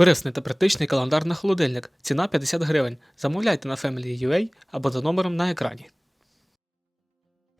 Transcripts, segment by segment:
Корисний та практичний календар на холодильник. Ціна 50 гривень. Замовляйте на Family.ua або за номером на екрані.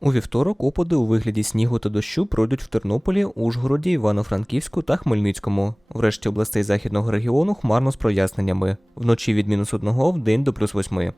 У вівторок опади у вигляді снігу та дощу пройдуть в Тернополі, Ужгороді, Івано-Франківську та Хмельницькому. Врешті областей західного регіону хмарно з проясненнями. Вночі від мінус 1 в день до плюс 8.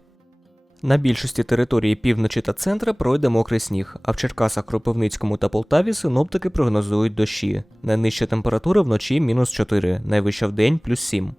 На більшості території півночі та центра пройде мокрий сніг, а в Черкасах, Кропивницькому та Полтаві синоптики прогнозують дощі. Найнижча температура вночі мінус 4, найвища в день плюс 7.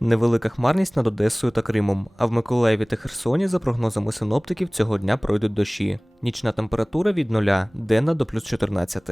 Невелика хмарність над Одесою та Кримом, а в Миколаєві та Херсоні, за прогнозами синоптиків, цього дня пройдуть дощі. Нічна температура від 0, денна до плюс 14.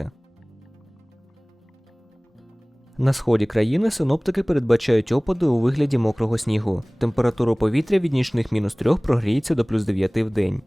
На сході країни синоптики передбачають опади у вигляді мокрого снігу. Температура повітря від нічних мінус 3 прогріється до плюс 9 в день.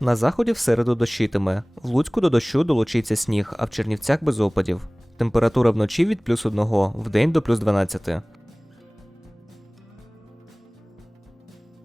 На заході в середу дощитиме. В Луцьку до дощу долучиться сніг, а в Чернівцях без опадів. Температура вночі від плюс 1, в день до плюс 12.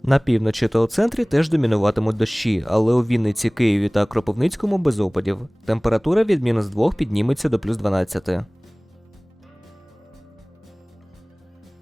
На півночі та у центрі теж домінуватимуть дощі, але у Вінниці, Києві та Кропивницькому без опадів. Температура від мінус 2 підніметься до плюс 12.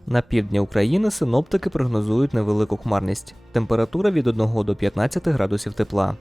На півдні України синоптики прогнозують невелику хмарність. Температура від 1 до 15 градусів тепла.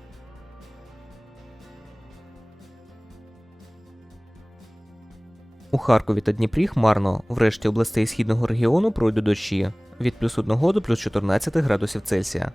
У Харкові та Дніпрі хмарно. Врешті областей східного регіону пройдуть дощі від плюс 1 до плюс 14 градусів Цельсія.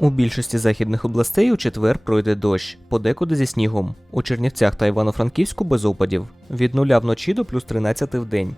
У більшості західних областей у четвер пройде дощ, подекуди зі снігом. У Чернівцях та Івано-Франківську без опадів. Від 0 вночі до плюс 13 в день.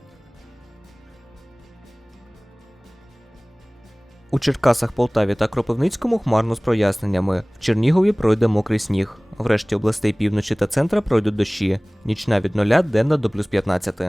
У Черкасах, Полтаві та Кропивницькому хмарно з проясненнями. В Чернігові пройде мокрий сніг. Врешті областей півночі та центра пройдуть дощі. Нічна від 0 денна до плюс 15.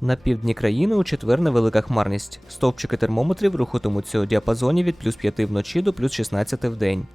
На півдні країни у четвер невелика хмарність. Стовпчики термометрів рухатимуться у діапазоні від плюс 5 вночі до плюс 16 в день.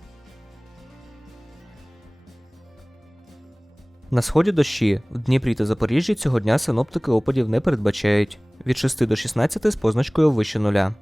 На сході дощі. В Дніпрі та Запоріжжі цього дня синоптики опадів не передбачають. Від 6 до 16 з позначкою вище нуля.